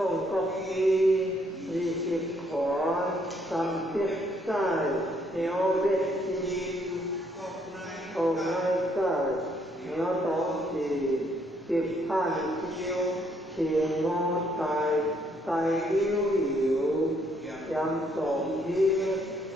中国的二十款三百载鸟灭之，后来在鸟当时极盼朝，前五代大悠悠，杨仲英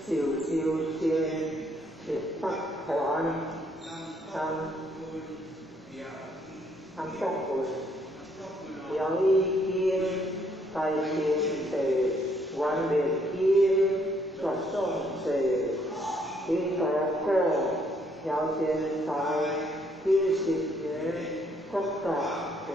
少少仙，十八款，三三国会，杨一经大天地，万历经绝宋世，天道歌，姚天台，几十年国大会，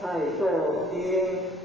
太祖经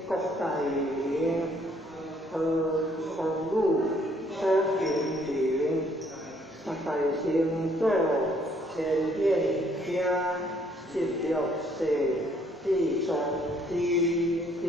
国大名，和洪武科平陵，大成祖千变家。十六世地中之金，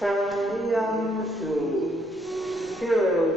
观音树，跳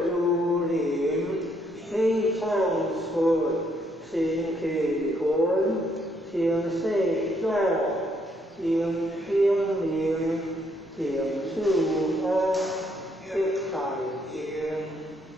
如林，喜风顺，心气魂，情世作，情清明，情树安，吉大经，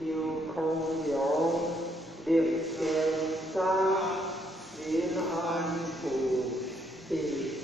有空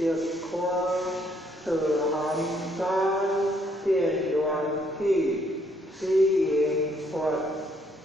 việc khoa từ hán ca tiền đoàn thị si hiện phật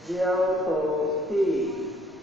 giao tổ thị,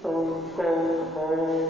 tôn công hồ,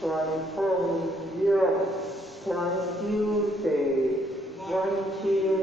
toàn phong diệu, quan chiêu tề quan chiêm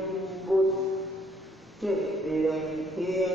bút triệt điện thiên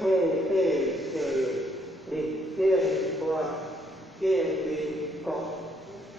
hệ thế thế địch thiên hoạt kê bình cộng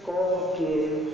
công kiến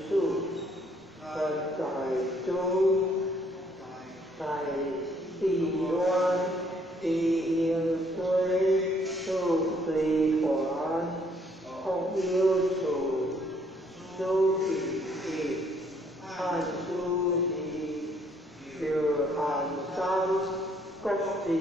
国字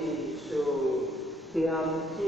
数，点正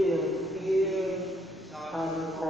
经。安康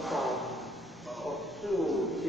法，学主教，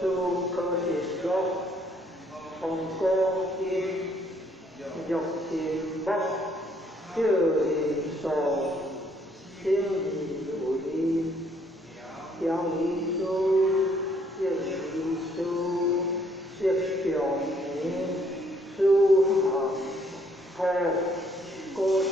诸科学学，红光金，玉金木，九灵双，天意为，调理书，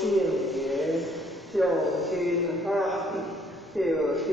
高敬言。上天下，照中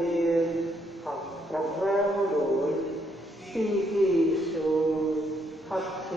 天，合国安伦，天地数，合天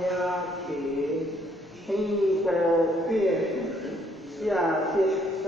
平，天波变，下天下，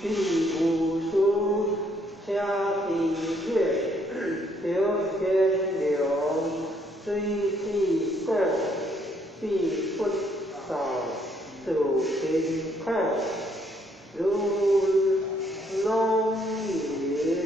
地无书，天地变，流天流，水地过，地不少，手心空。如龙吟，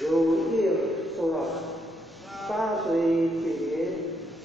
如应说，八水泉，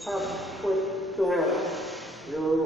八不转，如。